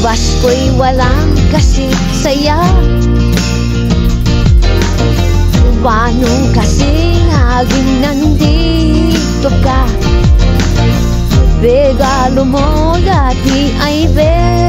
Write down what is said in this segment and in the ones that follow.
Bukas ko'y walang kasing saya. Paano kasing aging nandito ka. Regalo mo dati ay best.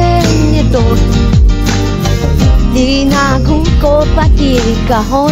compartir el cajón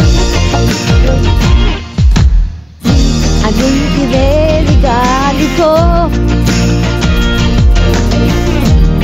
Alguien que ve el galico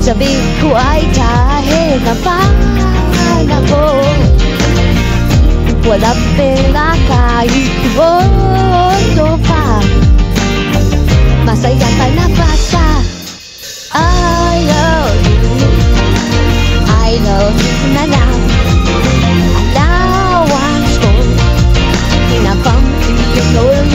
Sabe que hay que pagar Pueda ver la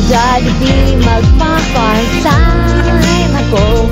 Sa Jollibee, magpa-farm time ako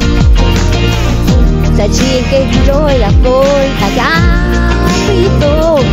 Sa Chicken Joy, ako'y taga-pito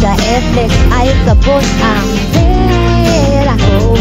Sa FX ay tapos ang pera ko.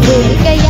Bumili kaya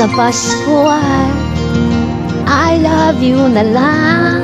sa Pasko ay I love you na lang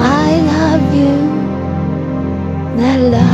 I love you na lang